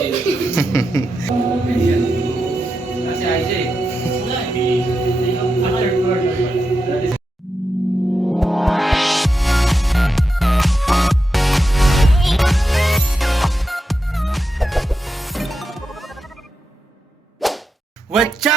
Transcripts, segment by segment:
Thank you.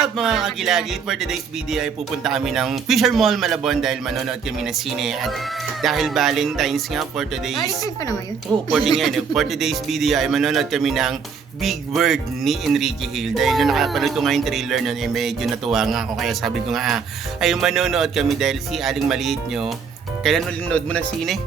up mga kagilagid? For today's video ay pupunta kami ng Fisher Mall Malabon dahil manonood kami ng sine at dahil Valentine's nga for today's Valentine's pa naman yun. Oh, 14 nga yun. For today's video ay manonood kami ng Big Bird ni Enrique Hill. Dahil nung nakapanood ko nga yung trailer nun, eh medyo natuwa nga ako. Kaya sabi ko nga, ah, ay manonood kami dahil si Aling Maliit nyo. Kailan ulit nanood mo ng sine?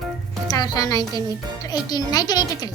2018, 1983.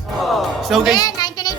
So Hindi, guys, 1985.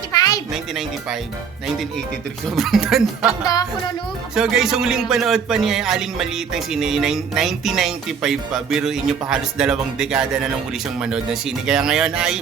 1995, 1983, sobrang ganda. Tanda ako na no. So guys, yung huling panood pa niya ay Aling Maliit ng sine, nine- 1995 pa. Biruin nyo pa halos dalawang dekada na nang huli siyang manood ng sine. Kaya ngayon ay,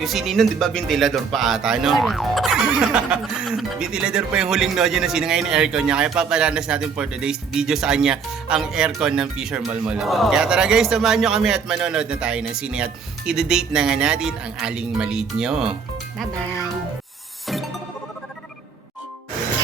yung sine nun, di ba, ventilador pa ata, no? ventilador pa yung huling nood niya ng sine. Ngayon, aircon niya. Kaya paparanas natin for today's video sa kanya ang aircon ng Fisher Mall Malabon. Kaya tara guys, samahan nyo kami at manonood na tayo ng sine at i-date na nga natin ang Aling Maliit nyo. Bye-bye.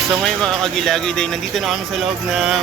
So ngayon mga kagilagi dahil nandito na kami sa loob ng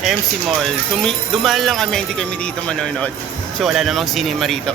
MC Mall. Sumi- dumaan lang kami, hindi kami dito manonood. So wala namang cinema rito.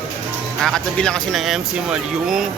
Nakakatabi lang kasi ng MC Mall yung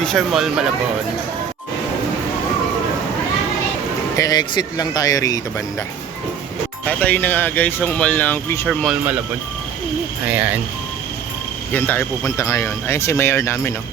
Fisher Mall Malabon. E-exit lang tayo rito banda. Tatayo na nga guys yung mall ng Fisher Mall Malabon. Ayan. Diyan tayo pupunta ngayon. Ayan si Mayor namin, no?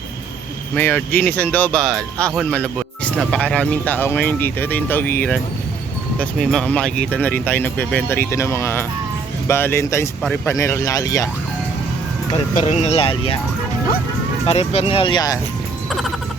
Mayor Ginny Sandoval, Ahon Malabon. Napakaraming tao ngayon dito. Ito yung tawiran. Tapos may mga makikita na rin tayo nagbebenta rito ng mga Valentine's Paripaneralalia. Paripaneralalia. No? Paripaneralalia.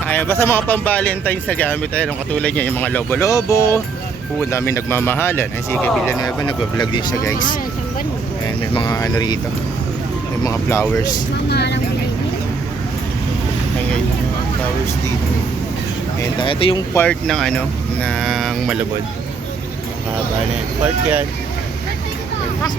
Ay, basta mga pang-Valentine's na gamit ayun, katulad niya yung mga lobo-lobo. Oo, dami nagmamahalan. Ay, si Villanueva nagbablog din siya guys. Ah. Ayan, may mga ano rito. May mga flowers. Ayan guys, may mga flowers dito. Ta- ito yung part ng ano, ng Malabon. Mahaba na yan. Part yan.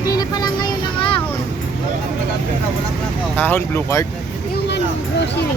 Day na pala ngayon ng ahon. Kahon blue card. Yung ano, grocery.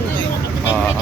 Ah.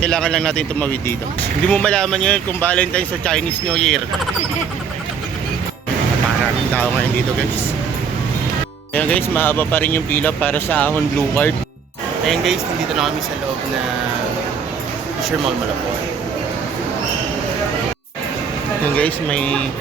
kailangan lang natin tumawid dito. Hindi mo malaman yun kung Valentine's sa Chinese New Year. Maraming tao ngayon dito guys. Ayan guys, mahaba pa rin yung pila para sa Ahon Blue Card. Ayan guys, nandito na kami sa loob na Fisher Mall Malabon. Ayan guys, may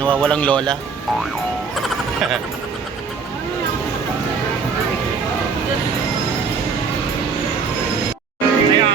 nawawalang lola.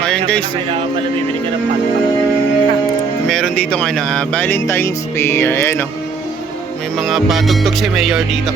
Ayan guys, pala bibili ka ng meron dito ng ano, ah, Valentine's Fair. Ayan o. May mga patugtog si Mayor dito.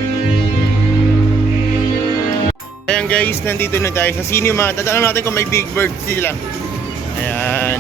Ayan guys, nandito na tayo sa cinema. Tatanong natin kung may Big Bird sila. Ayan.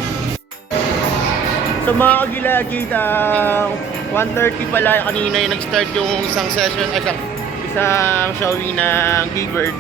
So mga kagilagid, ah, 1.30 pala kanina yung nag-start yung isang session, ay isang, isang showing ng Big Bird.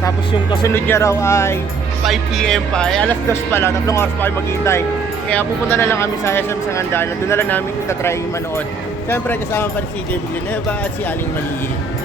Tapos yung kasunod niya raw ay 5pm pa, ay alas 2 pala, tatlong oras pa kayo maghintay. Kaya pupunta na lang kami sa SM Sangandalan, doon na lang namin itatry yung manood. Siyempre kasama pa si J. Villanueva at si Aling Maliit.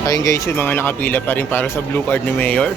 Ayun guys, yung mga nakapila pa rin para sa blue card ni Mayor.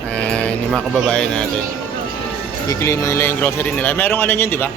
Ayan, yung mga kababayan natin. I-claim na nila yung grocery nila. Merong ano yun, di ba?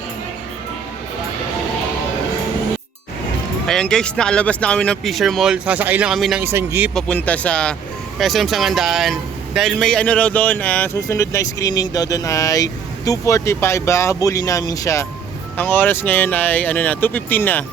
Ayan guys, nakalabas na kami ng Fisher Mall. Sasakay lang kami ng isang jeep papunta sa SM Sangandaan. Dahil may ano raw doon, ah, susunod na screening daw doon ay 2.45. Bahabulin namin siya. Ang oras ngayon ay ano na, 2.15 na.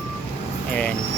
Ayan.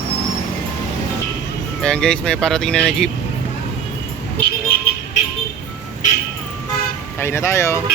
Ayan guys, may parating na na jeep. Kain na tayo.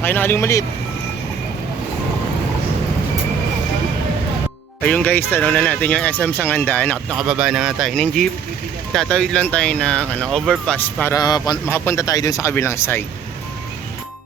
Kain na aling maliit. Ayun guys, ano na natin yung SM Sangandaan. Nak- Nakababa na nga tayo ng jeep. Tatawid lang tayo ng ano, overpass para pun- makapunta tayo dun sa kabilang side.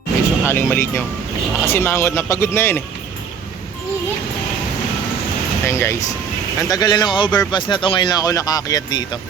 Guys, yung aling maliit nyo. Kasi mangot na pagod na yun eh. Ayan guys. Ang tagal na ng overpass na to ngayon lang ako nakaakyat dito.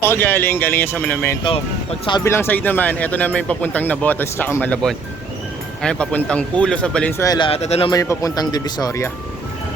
ako galing, galing yan sa monumento. Pag sa kabilang side naman, eto na may papuntang Nabotas tsaka Malabon. Ayun, papuntang Pulo sa Valenzuela at ito naman yung papuntang Divisoria.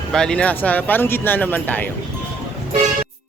Bali na sa parang gitna naman tayo.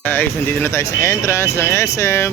Guys, nandito na tayo sa entrance ng SM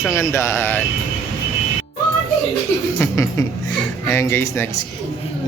Ngandaan. Ayan guys, next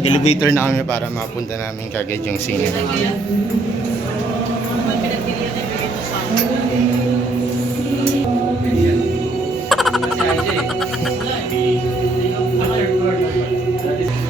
elevator na kami para mapunta namin kagad yung scene.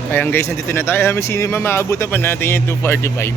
Ayan guys, nandito na tayo. May cinema, maabutan pa natin yung 245.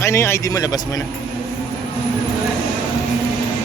Kaya yung ID mo, labas mo na.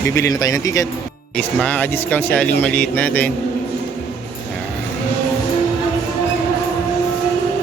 Bibili na tayo ng ticket. Guys, makaka-discount si Aling maliit natin.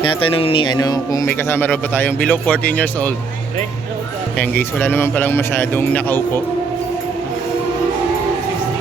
Tinatanong ni ano, kung may kasama raw ba tayong below 14 years old. Rek, ka? Ayan guys, wala naman palang masyadong nakaupo.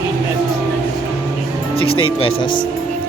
68 pesos. 68 pesos.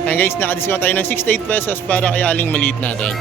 Ayan guys, naka-discount tayo ng 68 pesos para kay Aling maliit natin.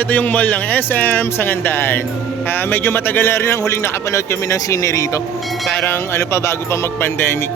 Ito yung mall ng SM sa Ngandaan. Ah, medyo matagal na rin ang huling nakapanood kami ng sine rito. Parang ano pa bago pa mag-pandemic.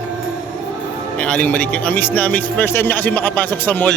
Yung Aling maliit. Amiss na amiss. First time niya kasi makapasok sa mall.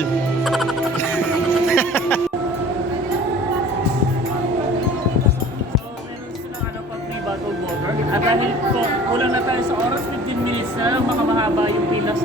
Dahil po, kulang na tayo sa oras, 15 minutes na lang, makamahaba yung pila sa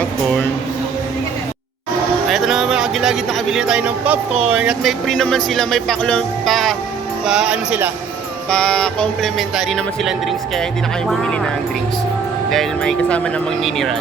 popcorn. Ay, ito na mga nakabili na tayo ng popcorn at may free naman sila, may paklo, pa, pa, ano sila, pa complimentary naman silang drinks kaya hindi na kayo bumili ng drinks dahil may kasama namang mineral.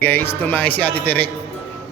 Guys, tumahay si Ate Terek.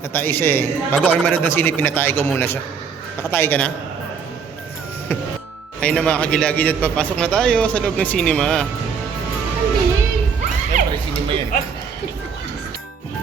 Natay siya eh. Bago ako manood ng sine, pinatay ko muna siya. Nakatay ka na? Ayun na mga kagilagid at papasok na tayo sa loob ng cinema. Siyempre, cinema yan.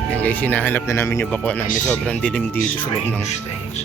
Yan guys, hinahanap na namin yung bakwa namin. Sobrang dilim dito sa loob ng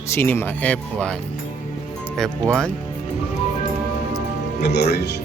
cinema. F1. F1. Memories.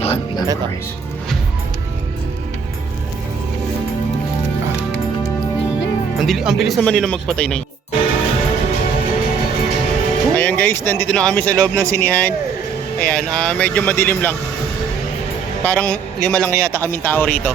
Not memories. Ang, dili, ang bilis naman nila magpatay ng Ayan guys, nandito na kami sa loob ng sinihan. Ayan, ah, medyo madilim lang. Parang lima lang yata kaming tao rito.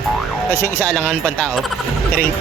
Tapos yung isa alangan pang tao. Tring.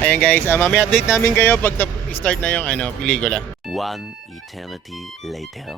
Ayan guys, uh, mamaya update namin kayo pag tap- start na yung ano, pelikula. One eternity later.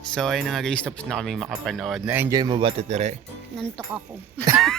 So ayun na nga guys, tapos na kaming makapanood. Na-enjoy mo ba ito, Tere? Nantok ako.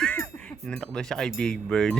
Nantak daw siya kay Big Bird.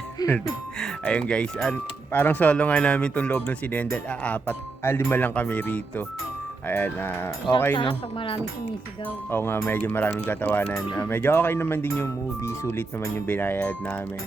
Ayun guys, an, parang solo nga namin itong loob ng sinendal. Ah, apat, ah, lima lang kami rito. Ayan, ah, okay no? Pag marami sumisigaw. Oo nga, medyo maraming katawanan. Ah, medyo okay naman din yung movie. Sulit naman yung binayad namin.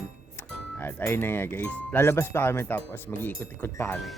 At ayun na nga guys. Lalabas pa kami tapos mag-iikot-ikot pa kami.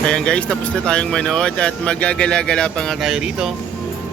Ayan guys, tapos na tayong manood at magagala-gala pa nga tayo rito.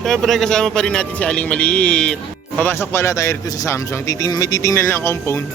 Siyempre kasama pa rin natin si Aling Maliit. Papasok pala tayo rito sa Samsung. Titing, may titingnan lang akong phone.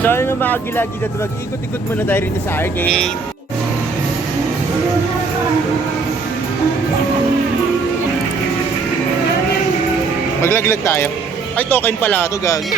So nga mga gilagi at mag-ikot-ikot muna tayo rito sa arcade. Maglaglag tayo. Ay, token pala to, gagi.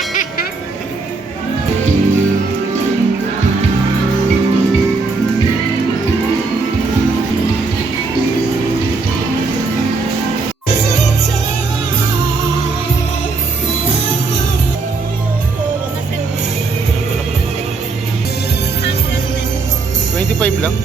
Twenty-five lang.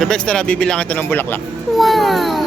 Rebex, tara, bibilang ito ng bulaklak. Wow!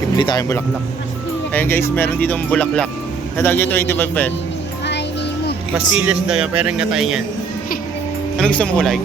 Bibili tayong bulaklak. Ayan guys, meron dito ng bulaklak. Natagay 25 pesos. Pastillas daw yan, pero nga tayo yan. Ano gusto mo kulay?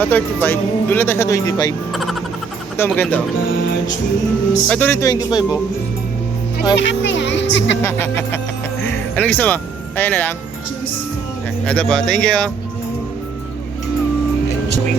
Ah, 35. Doon lang tayo sa 25. Ito maganda oh. Ah, doon rin 25 oh. Ano lahat na yan? Ano gusto mo? Ayan na lang. Ito po, thank you.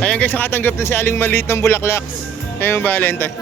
Ayan guys, nakatanggap na si Aling Maliit ng Bulaklak. Ayun, Valentine.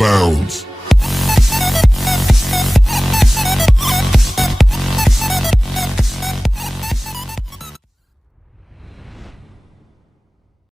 Bounds.